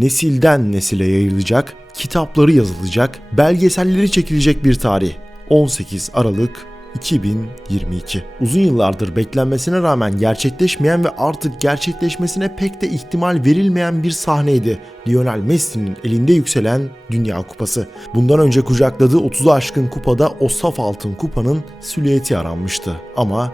nesilden nesile yayılacak, kitapları yazılacak, belgeselleri çekilecek bir tarih. 18 Aralık 2022. Uzun yıllardır beklenmesine rağmen gerçekleşmeyen ve artık gerçekleşmesine pek de ihtimal verilmeyen bir sahneydi. Lionel Messi'nin elinde yükselen Dünya Kupası. Bundan önce kucakladığı 30'u aşkın kupada o saf altın kupanın silüeti aranmıştı. Ama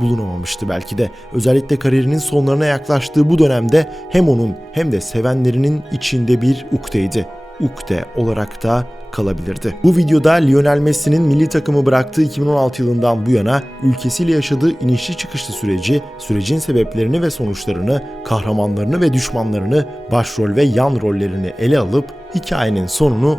bulunamamıştı belki de. Özellikle kariyerinin sonlarına yaklaştığı bu dönemde hem onun hem de sevenlerinin içinde bir ukteydi. Ukde olarak da kalabilirdi. Bu videoda Lionel Messi'nin milli takımı bıraktığı 2016 yılından bu yana ülkesiyle yaşadığı inişli çıkışlı süreci, sürecin sebeplerini ve sonuçlarını, kahramanlarını ve düşmanlarını, başrol ve yan rollerini ele alıp hikayenin sonunu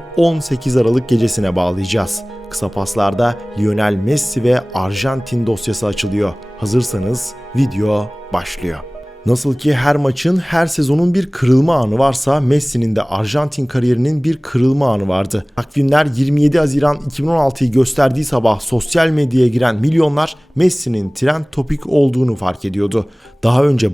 18 Aralık gecesine bağlayacağız. Kısa paslarda Lionel Messi ve Arjantin dosyası açılıyor. Hazırsanız video başlıyor. Nasıl ki her maçın, her sezonun bir kırılma anı varsa Messi'nin de Arjantin kariyerinin bir kırılma anı vardı. Takvimler 27 Haziran 2016'yı gösterdiği sabah sosyal medyaya giren milyonlar Messi'nin trend topik olduğunu fark ediyordu. Daha önce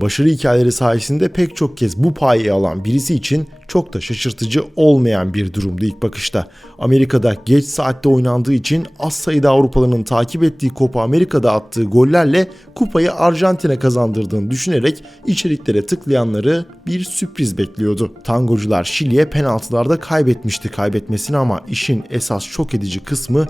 başarı hikayeleri sayesinde pek çok kez bu payı alan birisi için çok da şaşırtıcı olmayan bir durumdu ilk bakışta. Amerika'da geç saatte oynandığı için az sayıda Avrupalı'nın takip ettiği Copa Amerika'da attığı gollerle kupayı Arjantin'e kazandırdığını düşünerek içeriklere tıklayanları bir sürpriz bekliyordu. Tangocular Şili'ye penaltılarda kaybetmişti kaybetmesini ama işin esas şok edici kısmı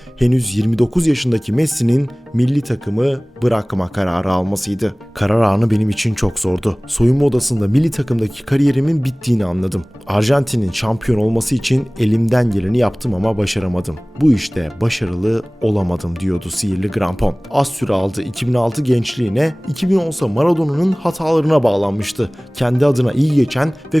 henüz 29 yaşındaki Messi'nin milli takımı bırakma kararı almasıydı. Karar anı benim için çok zordu. Soyunma odasında milli takımdaki kariyerimin bittiğini anladım. Arjantin'in şampiyon olması için elimden geleni yaptım ama başaramadım. Bu işte başarılı olamadım diyordu sihirli Grampon. Az süre aldı 2006 gençliğine, 2010'sa Maradona'nın hatalarına bağlanmıştı. Kendi adına iyi geçen ve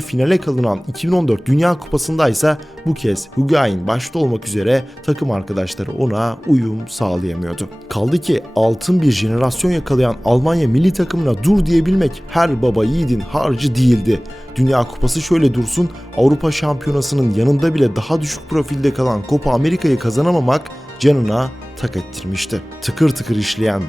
finale kalınan 2014 Dünya Kupası'nda ise bu kez Higuain başta olmak üzere takım arkadaşları ona uyum sağlayamıyordu. Kaldı ki altın bir jenerasyon yakalayan Almanya milli takımına dur diyebilmek her baba yiğidin harcı değildi. Dünya Kupası şöyle dursun, Avrupa Şampiyonası'nın yanında bile daha düşük profilde kalan Copa Amerika'yı kazanamamak canına tak ettirmişti. Tıkır tıkır işleyen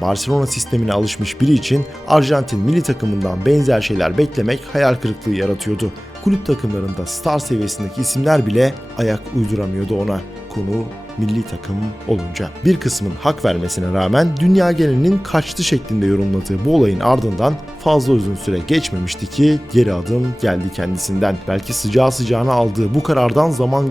Barcelona sistemine alışmış biri için Arjantin milli takımından benzer şeyler beklemek hayal kırıklığı yaratıyordu. Kulüp takımlarında star seviyesindeki isimler bile ayak uyduramıyordu ona. Konu milli takım olunca. Bir kısmın hak vermesine rağmen dünya genelinin kaçtı şeklinde yorumladığı bu olayın ardından fazla uzun süre geçmemişti ki geri adım geldi kendisinden. Belki sıcağı sıcağına aldığı bu karardan zaman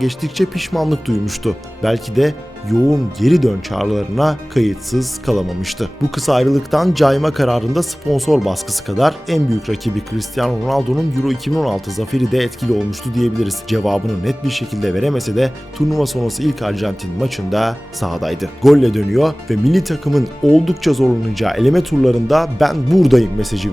geçtikçe pişmanlık duymuştu. Belki de yoğun geri dön çağrılarına kayıtsız kalamamıştı. Bu kısa ayrılıktan cayma kararında sponsor baskısı kadar en büyük rakibi Cristiano Ronaldo'nun Euro 2016 zaferi de etkili olmuştu diyebiliriz. Cevabını net bir şekilde veremese de turnuva sonrası ilk Arjantin maçında sahadaydı. Golle dönüyor ve milli takımın oldukça zorlanacağı eleme turlarında ben buradayım mesajı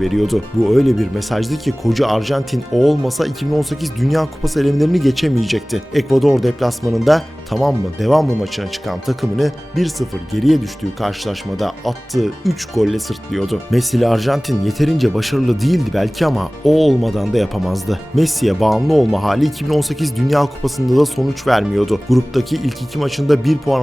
veriyordu. Bu öyle bir mesajdı ki koca Arjantin o olmasa 2018 Dünya Kupası elemelerini geçemeyecekti. Ekvador deplasmanında tamam mı devam mı maçına çıkan takımını 1-0 geriye düştüğü karşılaşmada attığı 3 golle sırtlıyordu. Messi ile Arjantin yeterince başarılı değildi belki ama o olmadan da yapamazdı. Messi'ye bağımlı olma hali 2018 Dünya Kupası'nda da sonuç vermiyordu. Gruptaki ilk iki maçında 1 puan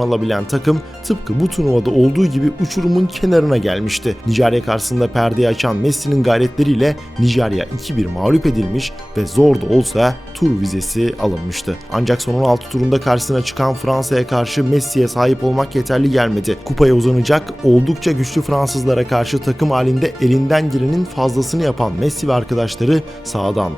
alabilen takım tıpkı bu turnuvada olduğu gibi uçurumun kenarına gelmişti. Nijerya karşısında perdeyi açan Messi'nin gayretleriyle Nijerya 2-1 mağlup edilmiş ve zor da olsa tur vizesi alınmıştı. Ancak son 16 turunda karşısına çıkan Fransa'ya karşı Messi'ye sahip olmak yeterli gelmedi. Kupaya uzanacak oldukça güçlü Fransızlara karşı takım halinde elinden gelenin fazlasını yapan Messi ve arkadaşları sahadan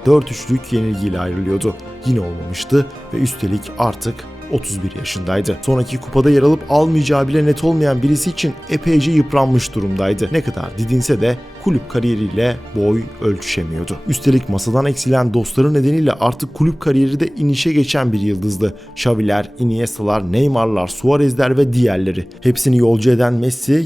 4-3'lük yenilgiyle ayrılıyordu. Yine olmamıştı ve üstelik artık 31 yaşındaydı. Sonraki kupada yer alıp almayacağı bile net olmayan birisi için epeyce yıpranmış durumdaydı. Ne kadar didinse de kulüp kariyeriyle boy ölçüşemiyordu. Üstelik masadan eksilen dostları nedeniyle artık kulüp kariyeri de inişe geçen bir yıldızdı. Xavi'ler, Iniesta'lar, Neymar'lar, Suarez'ler ve diğerleri. Hepsini yolcu eden Messi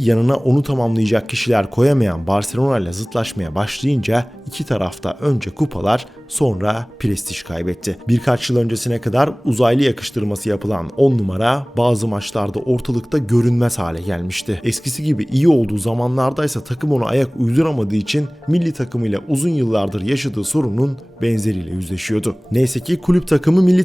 yanına onu tamamlayacak kişiler koyamayan Barcelona ile zıtlaşmaya başlayınca iki tarafta önce kupalar sonra prestij kaybetti. Birkaç yıl öncesine kadar uzaylı yakıştırması yapılan 10 numara bazı maçlarda ortalıkta görünmez hale gelmişti. Eskisi gibi iyi olduğu zamanlarda ise takım ona ayak uyduramadığı için milli takımıyla uzun yıllardır yaşadığı sorunun benzeriyle yüzleşiyordu. Neyse ki kulüp takımı milli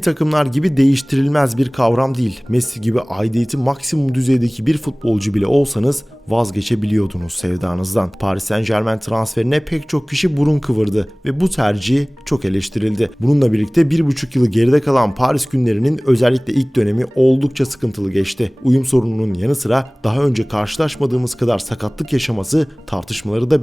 takımlar gibi değiştirilmez bir kavram değil. Messi gibi aidiyeti maksimum düzeydeki bir futbolcu bile olsanız vazgeçebiliyordunuz sevdanızdan. Paris Saint Germain transferine pek çok kişi burun kıvırdı ve bu tercih çok eleştirildi. Bununla birlikte bir buçuk yılı geride kalan Paris günlerinin özellikle ilk dönemi oldukça sıkıntılı geçti. Uyum sorununun yanı sıra daha önce karşılaşmadığımız kadar sakatlık yaşaması tartışmaları da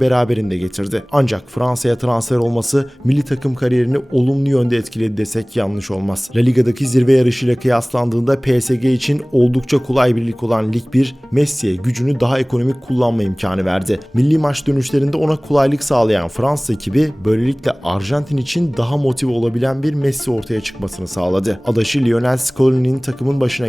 beraberinde getirdi. Ancak Fransa'ya transfer olması milli takım kariyerini olumlu yönde etkiledi desek yanlış olmaz. La Liga'daki zirve yarışıyla kıyaslandığında PSG için oldukça kolay bir lig olan Lig 1, Messi'ye gücünü daha ekonomik kullanma imkanı verdi. Milli maç dönüşlerinde ona kolaylık sağlayan Fransa ekibi böylelikle Arjantin için daha motive olabilen bir Messi ortaya çıkmasını sağladı. Adaşı Lionel Scaloni'nin takımın başına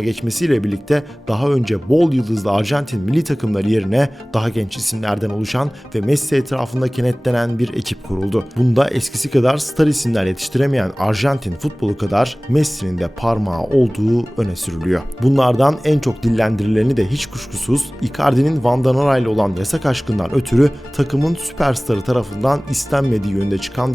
geçmesiyle birlikte daha önce bol yıldızlı Arjantin milli takımları yerine daha genç isimlerden oluşan ve Messi etrafında kenetlenen bir ekip kuruldu. Bunda eskisi kadar star isimler yetiştiremeyen Arjantin futbolu kadar Messi'nin de parmağı olduğu öne sürülüyor. Bunlardan en çok dillendirileni de hiç kuşkusuz Icardi'nin Van Danara ile olan yasak aşkından ötürü takımın süperstarı tarafından istenmediği yönde çıkan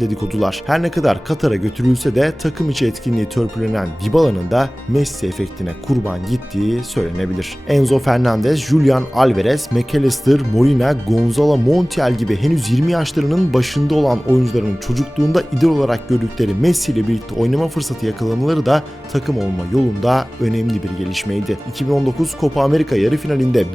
dedikodular. Her ne kadar Katar'a götürülse de takım içi etkinliği törpülenen Dybala'nın da Messi efektine kurban gittiği söylenebilir. Enzo Fernandez, Julian Alvarez, McAllister, Molina, Gonzalo Montiel gibi henüz 20 yaşlarının başında olan oyuncuların çocukluğunda idol olarak gördükleri Messi ile birlikte oynama fırsatı yakalamaları da takım olma yolunda önemli bir gelişmeydi. 2019 Copa Amerika yarı finalinde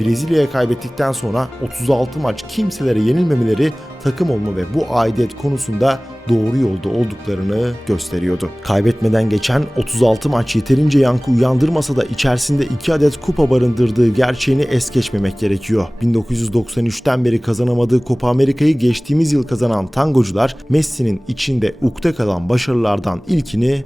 Brezilya'ya kaybettikten sonra 36 maç kimselere yenilmemeleri takım olma ve bu aidiyet konusunda doğru yolda olduklarını gösteriyordu. Kaybetmeden geçen 36 maç yeterince yankı uyandırmasa da içerisinde 2 adet kupa barındırdığı gerçeğini es geçmemek gerekiyor. 1993'ten beri kazanamadığı Copa Amerika'yı geçtiğimiz yıl kazanan tangocular Messi'nin içinde ukde kalan başarılardan ilkini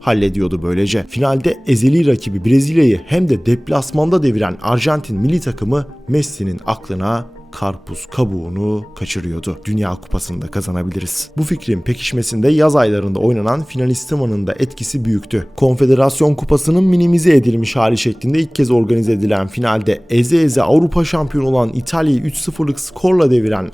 hallediyordu böylece. Finalde ezeli rakibi Brezilya'yı hem de deplasmanda deviren Arjantin milli takımı Messi'nin aklına karpuz kabuğunu kaçırıyordu. Dünya Kupası'nda kazanabiliriz. Bu fikrin pekişmesinde yaz aylarında oynanan finalistimanın da etkisi büyüktü. Konfederasyon Kupası'nın minimize edilmiş hali şeklinde ilk kez organize edilen finalde eze eze Avrupa şampiyonu olan İtalya'yı 3-0'lık skorla deviren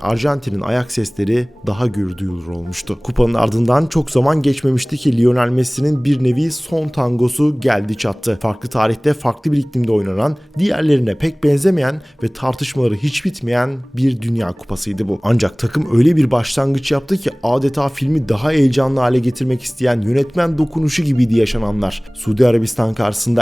Arjantin'in ayak sesleri daha gür duyulur olmuştu. Kupanın ardından çok zaman geçmemişti ki Lionel Messi'nin bir nevi son tangosu geldi çattı. Farklı tarihte farklı bir iklimde oynanan, diğerlerine pek benzemeyen ve tartışmaları hiç bitmeyen gerçekten bir dünya kupasıydı bu. Ancak takım öyle bir başlangıç yaptı ki adeta filmi daha heyecanlı hale getirmek isteyen yönetmen dokunuşu gibiydi yaşananlar. Suudi Arabistan karşısında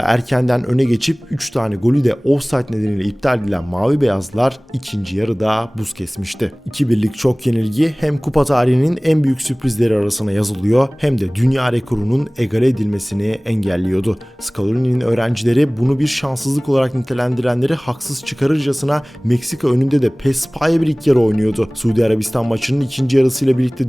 erkenden öne geçip 3 tane golü de offside nedeniyle iptal edilen mavi beyazlar ikinci yarıda buz kesmişti. 2-1'lik çok yenilgi hem kupa tarihinin en büyük sürprizleri arasına yazılıyor hem de dünya rekorunun egale edilmesini engelliyordu. Scaloni'nin öğrencileri bunu bir şanssızlık olarak nitelendirenleri haksız çıkarırcasına Meksika önünde de Bir ilk yarı oynuyordu. Suudi Arabistan maçının ikinci yarısıyla birlikte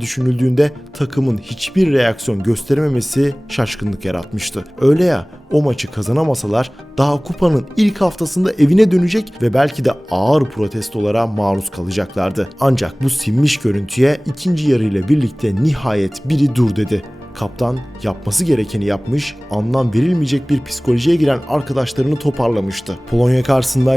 düşünüldüğünde takımın hiçbir reaksiyon gösterememesi şaşkınlık yaratmıştı. Öyle ya o maçı kazanamasalar daha kupanın ilk haftasında evine dönecek ve belki de ağır protestolara maruz kalacaklardı. Ancak bu sinmiş görüntüye ikinci yarı ile birlikte nihayet biri dur dedi. Kaptan yapması gerekeni yapmış, anlam verilmeyecek bir psikolojiye giren arkadaşlarını toparlamıştı. Polonya karşısında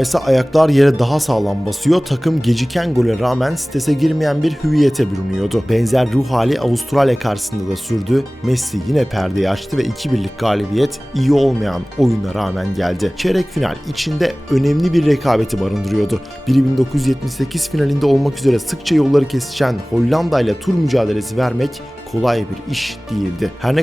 ise ayaklar yere daha sağlam basıyor, takım geciken gole rağmen strese girmeyen bir hüviyete bürünüyordu. Benzer ruh hali Avustralya karşısında da sürdü. Messi yine perdeyi açtı ve 2-1'lik galibiyet iyi olmayan oyuna rağmen geldi. Çeyrek final içinde önemli bir rekabeti barındırıyordu. Biri 1978 finalinde olmak üzere sıkça yolları kesişen Hollanda ile tur mücadelesi vermek kolay bir iş değildi. Her ne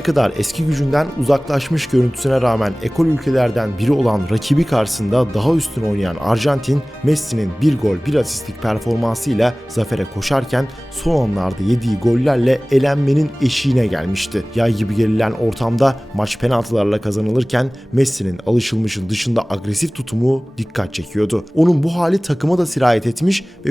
kadar eski gücünden uzaklaşmış görüntüsüne rağmen ekol ülkelerden biri olan rakibi karşısında daha üstün oynayan Arjantin, Messi'nin bir gol bir asistlik performansıyla zafere koşarken son anlarda yediği gollerle elenmenin eşiğine gelmişti. Yay gibi gerilen ortamda maç penaltılarla kazanılırken Messi'nin alışılmışın dışında agresif tutumu dikkat çekiyordu. Onun bu hali takıma da sirayet etmiş ve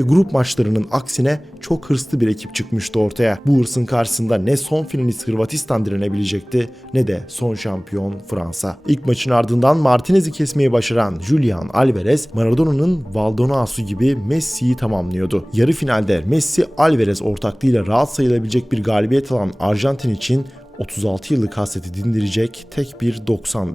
grup maçlarının aksine çok hırslı bir ekip çıkmıştı ortaya. Bu hırsın karşısında ne son finalist Hırvatistan direnebilecekti ne de son şampiyon Fransa. İlk maçın ardından Martinez'i kesmeyi başaran Julian Alvarez, Maradona'nın Valdonasu gibi Messi'yi tamamlıyordu. Yarı finalde Messi Alvarez ortaklığıyla rahat sayılabilecek bir galibiyet alan Arjantin için 36 yıllık hasreti dindirecek tek bir 90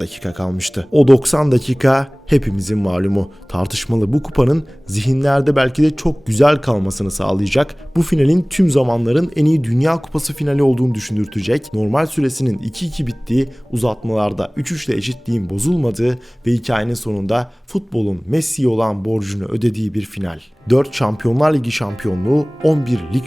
dakika kalmıştı. O 90 dakika hepimizin malumu. Tartışmalı bu kupanın zihinlerde belki de çok güzel kalmasını sağlayacak. Bu finalin tüm zamanların en iyi Dünya Kupası finali olduğunu düşündürtecek. Normal süresinin 2-2 bittiği, uzatmalarda 3-3 ile eşitliğin bozulmadığı ve hikayenin sonunda futbolun Messi'ye olan borcunu ödediği bir final. 4 Şampiyonlar Ligi şampiyonluğu, 11 lig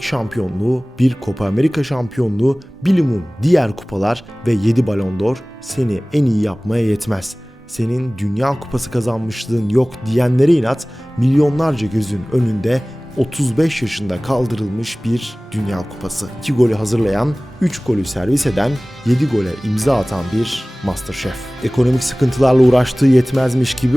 şampiyonluğu, 1 Copa Amerika şampiyonluğu, bilimum diğer kupalar ve 7 Ballon d'Or seni en iyi yapmaya yetmez. Senin Dünya Kupası kazanmışlığın yok diyenlere inat milyonlarca gözün önünde 35 yaşında kaldırılmış bir Dünya Kupası. 2 golü hazırlayan, 3 golü servis eden, 7 gole imza atan bir Masterchef. Ekonomik sıkıntılarla uğraştığı yetmezmiş gibi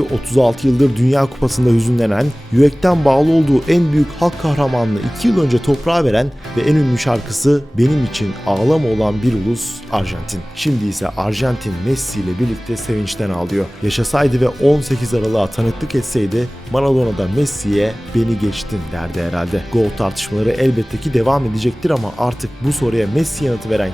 36 yıldır Dünya Kupası'nda hüzünlenen, yürekten bağlı olduğu en büyük halk kahramanını 2 yıl önce toprağa veren ve en ünlü şarkısı benim için ağlama olan bir ulus Arjantin. Şimdi ise Arjantin Messi ile birlikte sevinçten ağlıyor. Yaşasaydı ve 18 Aralık'a tanıklık etseydi Maradona da Messi'ye beni geçtin derdi herhalde. Gol tartışmaları elbette ki devam edecektir ama artık bu soruya Messi yanıtı veren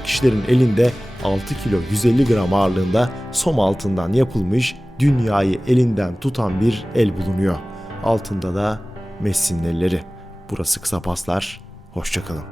kişilerin elinde 6 kilo 150 gram ağırlığında som altından yapılmış dünyayı elinden tutan bir el bulunuyor. Altında da Messi'nin elleri. Burası kısa paslar. Hoşçakalın.